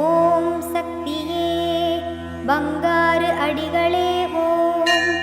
ஓம் சக்தியே பங்காரு அடிகளே ஓம்.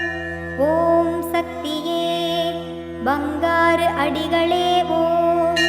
ஓம் சக்தியே பங்காறு அடிகளே ஓம்.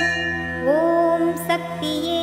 ஓம் சக்தியே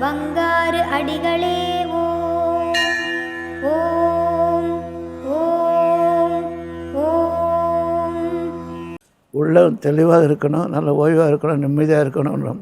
பங்காறு அடிகளே ஓம். ஓம் ஓம் ஓம். உள்ள தெளிவாக இருக்கணும் நல்ல ஓய்வாக இருக்கணும் நிம்மதியாக இருக்கணும்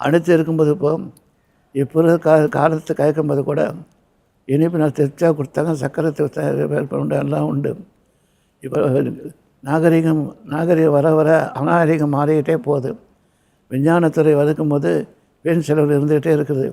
அனைத்து இருக்கும்போது இப்போ இப்போ கா காலத்தை கேட்கும்போது கூட இனிப்பு நான் திருப்தியாக கொடுத்தாங்க சக்கரை திருப்தியாக உண்டு எல்லாம் உண்டு. இப்போ நாகரிகம் நாகரிகம் வர வர அநாகரிகம் மாறிக்கிட்டே போகுது. விஞ்ஞானத்துறை வதக்கும் போது பெண் செலவு இருந்துக்கிட்டே இருக்குது.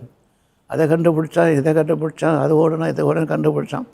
அதை கண்டுபிடிச்சான் இதை கண்டுபிடிச்சான் அது ஓடணும் இதை ஓடணும் கண்டுபிடிச்சான்.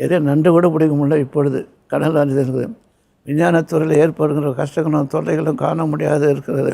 எதையும் நண்டு கூட பிடிக்க முடியல இப்பொழுது கடல் அஞ்சு இருக்குது. விஞ்ஞானத்துறையில் ஏற்படுகிற கஷ்டங்களும் தொல்லைகளும் காண முடியாது இருக்கிறது.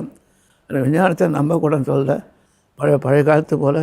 அந்த விஞ்ஞானத்தை நம்ப கூட சொல்ல பழைய பழைய காலத்து போல்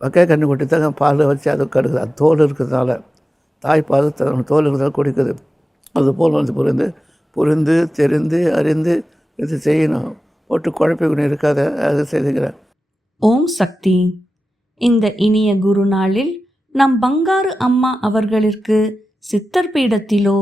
வக்கை கண்ணு கொட்டி தான் பால் வச்சு அது கடுக்குது அது தோல் இருக்கிறதுனால தாய் பாதத்தை தோல் இருக்கிறதால குடிக்குது. அதுபோல் வந்து புரிந்து புரிந்து தெரிந்து அறிந்து இது செய்யணும். போட்டு குழப்பிக்கணும் இருக்காத அது செய்துக்கிறேன். ஓம் சக்தி. இந்த இனிய குரு நாளில் நம் பங்காரு அம்மா அவர்களிற்கு சித்தர் பீடத்திலோ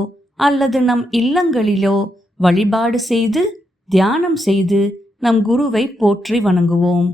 அல்லது நம் இல்லங்களிலோ வழிபாடு செய்து தியானம் செய்து நம் குருவை போற்றி வணங்குவோம்.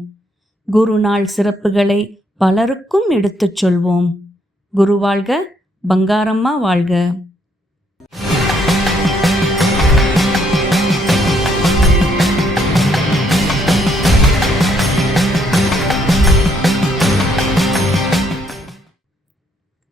குரு நாள் சிறப்புகளை பலருக்கும் எடுத்துச் சொல்வோம். குரு வாழ்க பங்காரம்மா வாழ்க.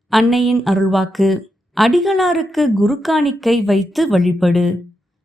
அன்னையின் அருள்வாக்கு அடிகளாருக்கு குருக்காணிக்கை வைத்து வழிபடு.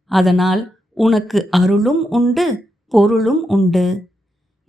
அதனால் உனக்கு அருளும் உண்டு பொருளும் உண்டு.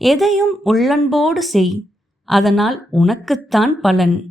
எதையும் உள்ளன்போடு செய் அதனால் உனக்குத்தான் பலன்.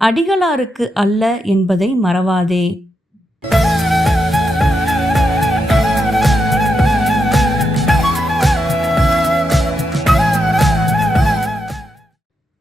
அடிகளாருக்கு அல்ல என்பதை மறவாதே.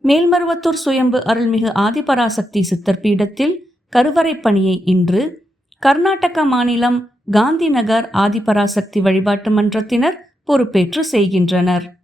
மேல்மருவத்தூர் சுயம்பு அருள்மிகு ஆதிபராசக்தி சித்தர் பீடத்தில் கருவறை பணியை இன்று கர்நாடக மாநிலம் காந்திநகர் ஆதிபராசக்தி வழிபாட்டு மன்றத்தினர் பொறுப்பேற்று செய்கின்றனர்.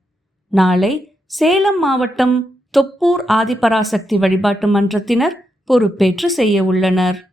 நாளை சேலம் மாவட்டம் தொப்பூர் ஆதிபராசக்தி வழிபாட்டு மன்றத்தினர் பொறுப்பேற்று செய்ய உள்ளனர்.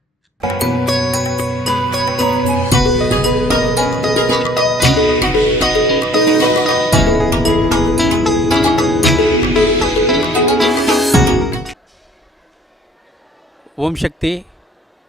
ஓம் சக்தி.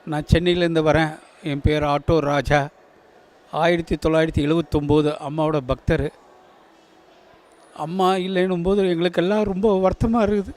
நான் சென்னையிலேருந்து வரேன். என் பேர் ஆட்டோ ராஜா. ஆயிரத்தி தொள்ளாயிரத்தி எழுபத்தொம்போது அம்மாவோட பக்தர். அம்மா இல்லைன்னும் போது எங்களுக்கெல்லாம் ரொம்ப வருத்தமாக இருக்குது.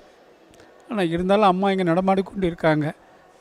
ஆனால் இருந்தாலும் அம்மா இங்கே நடமாடி கொண்டு இருக்காங்க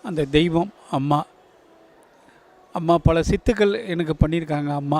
அந்த தெய்வம் அம்மா. அம்மா பல சித்துக்கள் எனக்கு பண்ணியிருக்காங்க அம்மா.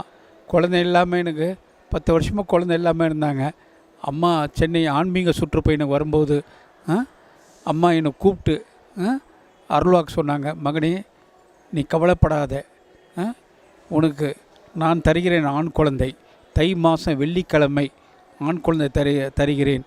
குழந்தை இல்லாமல் எனக்கு பத்து வருஷமாக குழந்தை இல்லாமல் இருந்தாங்க. அம்மா சென்னை ஆன்மீக சுற்றுப்பயணம் வரும்போது ஆ, அம்மா என்னை கூப்பிட்டு அருள்வாக்கு சொன்னாங்க மகனே நீ கவலைப்படாத. ஆ, உனக்கு நான் தருகிறேன் ஆண் குழந்தை. தை மாதம் வெள்ளிக்கிழமை ஆண் குழந்தை தரு தருகிறேன்.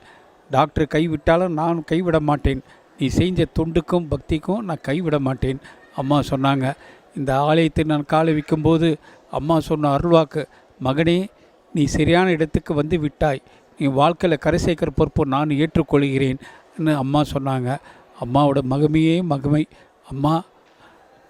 டாக்டர் கைவிட்டாலும் நான் கைவிட மாட்டேன். நீ செஞ்ச தொண்டுக்கும் பக்திக்கும் நான் கைவிட மாட்டேன். அம்மா சொன்னாங்க. இந்த ஆலயத்தை நான் காலை வைக்கும்போது அம்மா சொன்ன அருள்வாக்கு மகனே நீ சரியான இடத்துக்கு வந்து விட்டாய். நீ வாழ்க்கையில் கரை சேர்க்கிற பொறுப்பு நான் ஏற்றுக்கொள்கிறேன்னு அம்மா சொன்னாங்க. அம்மாவோட மகமையே மகமை. அம்மா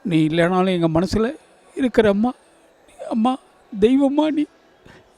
நீ இல்லைனாலும் எங்கள் மனசில் இருக்கிற அம்மா அம்மா தெய்வம்மா நீ.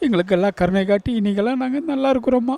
எங்களுக்கெல்லாம் கருணை காட்டி இன்றைக்கெல்லாம் நாங்கள் நல்லா இருக்கிறோம்மா.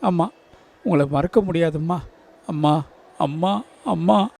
அம்மா உங்களை மறக்க முடியாதும்மா. அம்மா அம்மா அம்மா.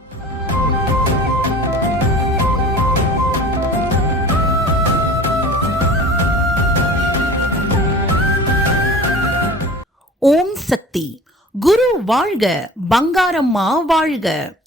ஓம் சக்தி. குரு வாழ்க பங்காரம்மா வாழ்க.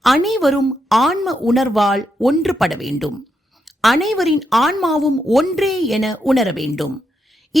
அனைவரும் ஆன்ம உணர்வால் ஒன்றுபட வேண்டும். அனைவரின் ஆன்மாவும் ஒன்றே என உணர வேண்டும்.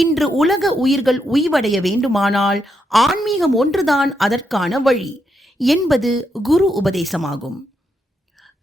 இன்று உலக உயிர்கள் உய்வடைய வேண்டுமானால் ஆன்மீகம் ஒன்றுதான் அதற்கான வழி என்பது குரு உபதேசமாகும்.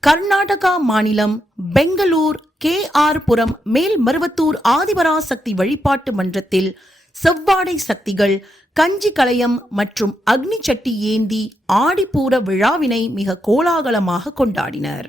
கர்நாடகா மாநிலம் பெங்களூர் கே ஆர் புரம் மேல்மருவத்தூர் ஆதிபராசக்தி வழிபாட்டு மன்றத்தில் செவ்வாடை சக்திகள் கஞ்சி கலையம் மற்றும் அக்னி சட்டி ஏந்தி ஆடிப்பூர விழாவினை மிக கோலாகலமாக கொண்டாடினர்.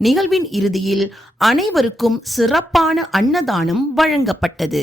நிகழ்வின் இறுதியில் அனைவருக்கும் சிறப்பான அன்னதானம் வழங்கப்பட்டது.